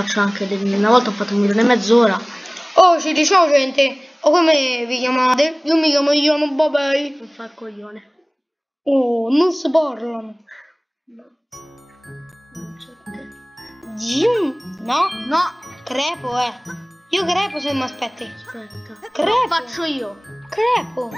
Faccio anche dei... Una volta ho fatto un milione e mezz'ora. Oh, ci diciamo gente. O come vi chiamate? Io mi chiamo Iano Babei. Non fa il coglione. Oh, non si parlano. Non c'è te. Jim. No, No, crepo, eh. Io crepo se mi aspetti. aspetta. Crepo. Faccio io. Crepo.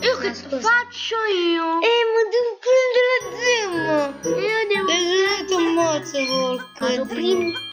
Io che Eh, faccio io? Eh, ma devo prendere la gemma. Io devo... E tu ammazza, porco.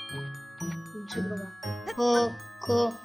Ci provare. Poco,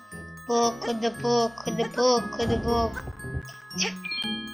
poco da poco, da poco, da poco.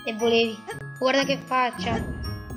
E volevi. Guarda che faccia.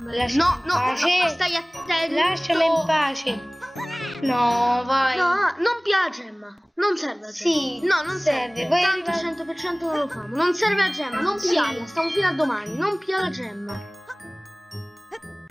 Lascia No, no, pace. no, stai attento. Lasciami in pace. No, vai. No, non pia la gemma. Non serve la gemma. Sì, no, non serve. serve. Tanto arriva- 100% non lo famo. Non serve la gemma, non Sì. piala. Stiamo fino a domani. Non pia la gemma.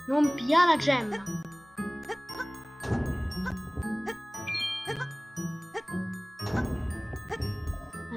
Non pia la gemma.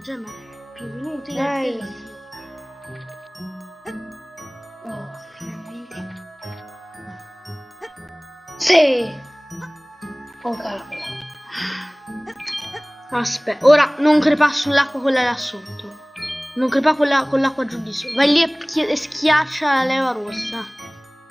La gemma è più inutile. Dai. Oh, finalmente. Sì. Oh, cavolo. Aspetta, ora non crepà sull'acqua quella là sotto. Non quella con l'acqua giù di su. Vai lì e, chi- e schiaccia la leva rossa.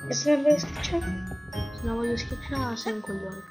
Che se ne vuoi schiacciare? Se la voglio schiacciare sei un coglione.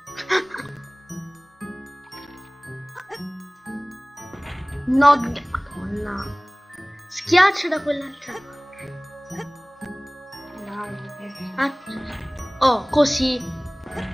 no, madonna. Schiaccia da quell'altra parte. Oh, così.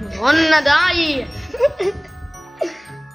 Madonna, dai!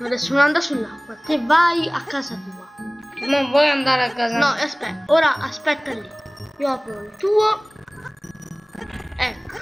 Adesso non anda sull'acqua. Te vai a casa tua. Non vuoi andare a casa? No, aspetta. Ora aspetta lì. Io apro il tuo. Ecco.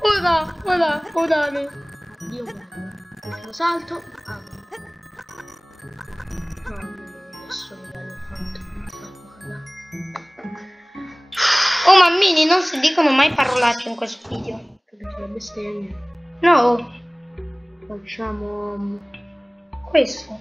Ora, ora, ora. Io. Lo salto. Apro. Oh mammini, non si dicono mai parolacce in questo video. Capito le bestemmie. No, Facciamo. mm, questo.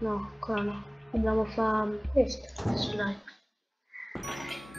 No, ancora no. Dobbiamo fare. Questo. Adesso dai.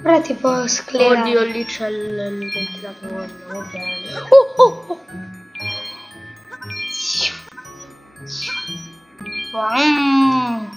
Ora ti può sclerare. Oddio, lì c'è il, il ventilatore. No, va bene. Oh, oh, oh. Wow.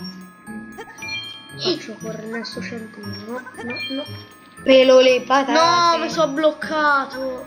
Faccio cornesso centino. No, no, no. Pelo le patate. No, mi sono bloccato.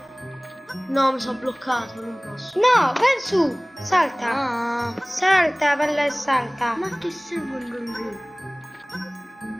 No, mi sono bloccato, non posso. No, vai su. Salta. Ah, Salta, bella e salta. ma che serve giù?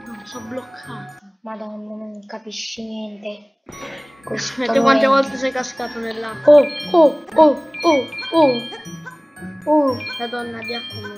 No, mi sono bloccato. Madonna, non capisci niente. Vedete quante volte sei cascato nell'acqua? Oh, oh, oh, oh, oh. Oh. La donna di acqua.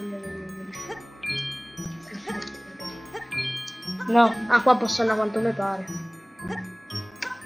No. Ah, qua posso andare quanto mi pare.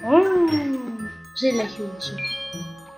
Mm. Sì, l'hai chiuso.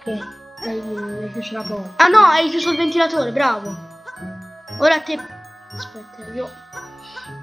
Che? Hai, chiuso la porta. Ah no, hai chiuso il ventilatore, bravo. Ora te... Aspetta, io...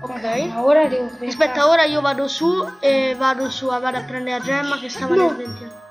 Ok. Ora devo pensare. Aspetta, ora io vado su e vado su a vado a prendere la gemma che stava No. nel ventilatore.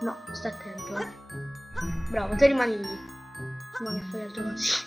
No, sta attento, eh. Bravo, te rimani lì. Ma che fai altro così.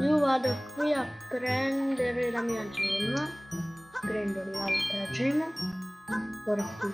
Io vado qui a prendere la mia gemma. Prendo l'altra gemma. Ora qui.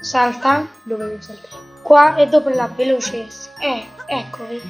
Salta. Dove devo saltare? Qua e dopo là, veloce. Eh, eccovi.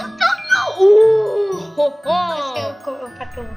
No, no, no! Uh, oh, Questo oh. ho co- ho fatto.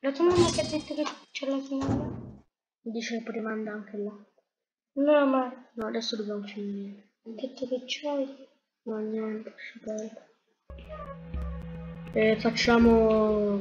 La tua mamma che ha detto che c'è la tua mamma? Dice che poi rimanda anche là. No, ma ha No, adesso dobbiamo finire. detto che c'hai. No, niente, perdere. E facciamo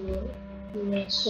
adesso.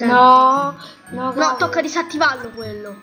No, no, No, tocca disattivarlo quello.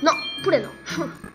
No, pure no.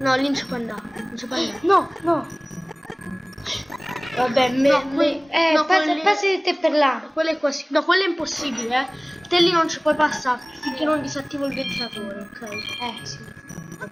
No, lì non ci può andare. Non ci può andare. No, no. Vabbè, me, No, quelli- eh, no, passa, quelli- passa di te per là. Quello è quasi. No, quello è impossibile, eh. Te lì non ci puoi passare finché non disattivo il ventilatore, ok? Eh, sì.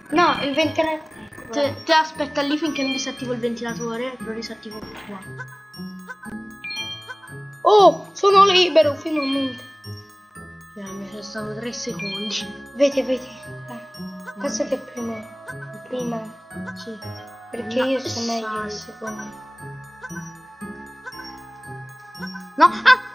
No, il ventilatore. Te, te aspetta lì finché non disattivo il ventilatore, lo disattivo qua. Oh, sono libero finalmente. Eh, mi sono stato 3 secondi. Vedi, vedi. Eh, passate prima. Prima. Sì. Perché io so meglio il secondo. No! Ah.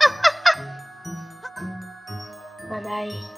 Dai.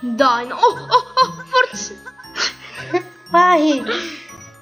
Dai, no. Oh, oh, oh, forse. Vai!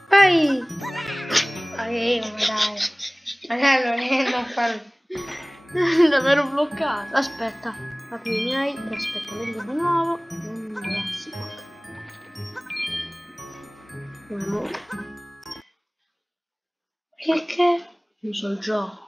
Vai! Vai, ma dai. Magari non è non farlo. Davvero bloccato. Aspetta, apri i miei. Aspetta, vedo di nuovo. Mm, ok. Uno, Perché? non so il gioco.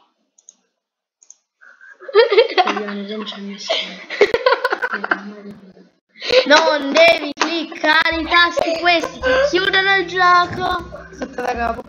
Non c'è nessuno. Non devi cliccare i tasti questi che chiudono il gioco. Sotto la capo.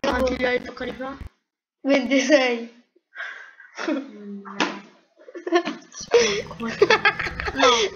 Quanti li hai toccati fa? 26. No,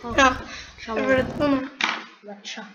no. No. Facciamo Uno. facciamo.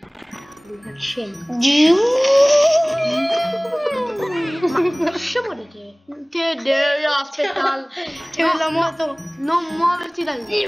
Ma lasciamo di te. Te devi aspettare. C'è No, la moto. Non muoverti da lì.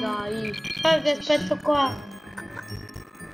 Dai. Guarda che aspetto qua.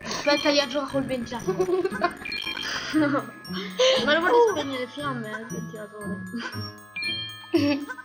Aspetta, io gioco col ventilatore. Ma non vuoi spegnere le fiamme al ventilatore?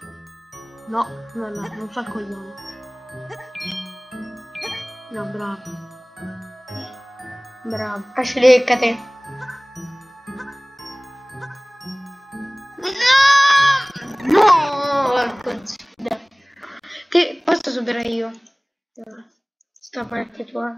No, no, no, non fa il coglione. No, bravo. Bravo. Accidecate. No! Zio. Che posso superare io? Sta parte tua.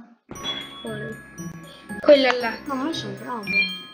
Quella là. No, ma io sono bravo.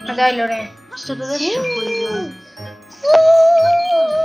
Ma dai Lore. È stato adesso il coglione.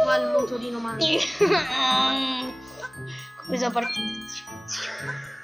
Qua il motorino mangia. Questa partita.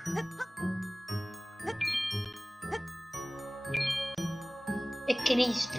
E Cristo.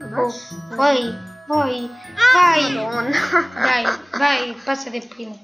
Oh, vai, vai, vai. Madonna. Dai, vai, passate il primo.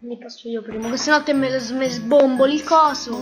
Ne passo io prima, che sennò te me, me sbomboli il coso.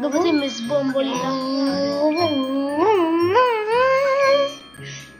Dopo te me sbomboli la...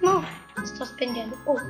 No, sto spengendo. Oh,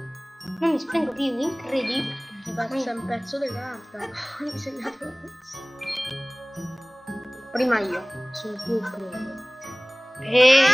non mi spengo più, incredibile. Ti passa un pezzo di carta. Ho disegnato Prima io, sono più pro. Eh,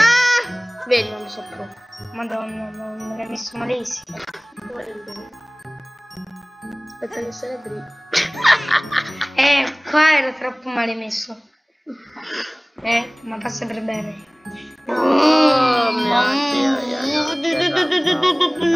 Vedi quando so pro. madonna, non l'hai messo malissimo. Aspetta che se la apri. Eh, qua era troppo male messo. Eh, ma passa per bene. Oh mio Dio.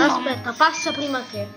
Aspetta, passa prima te.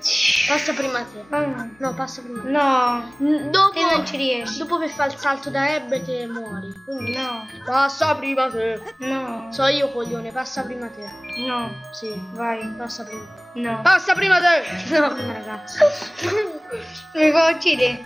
Passa prima te. No, No, passa prima te. no, Dopo, te non ci riesci. dopo che fa il salto da ebbe te muori. Quindi No, passa prima te. no, So io coglione, passa prima te. no, Sì, vai, passa prima no. Passa prima te! No, ragazzi. Mi fa uccidere.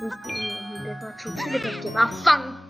Mi faccio uccidere perché vaffan.